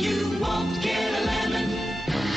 you won't get a lemon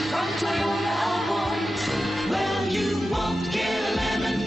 from Toyota of Orange. Well, you won't get a lemon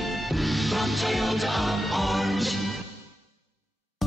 from Toyota of Orange.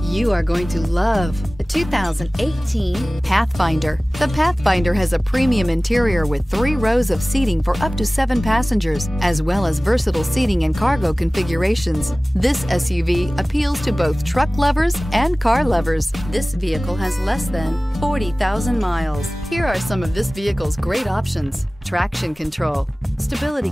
You are going to love 2018 Pathfinder. The Pathfinder has a premium interior with three rows of seating for up to seven passengers, as well as versatile seating and cargo configurations. This SUV appeals to both truck lovers and car lovers. This vehicle has less than 40,000 miles. Here are some of this vehicle's great options traction control, stability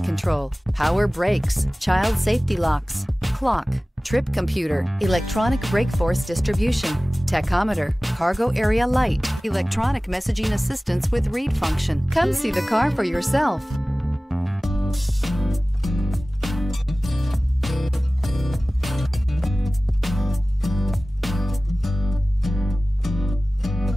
control, power brakes, child safety locks, clock trip computer, electronic brake force distribution, tachometer, cargo area light, electronic messaging assistance with read function. Come see the car for yourself.